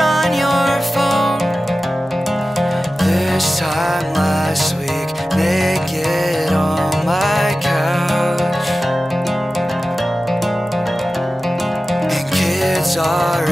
on your phone. This time last week, naked on my couch. And kids are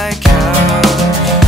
I can't.